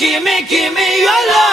Give me, give me, your love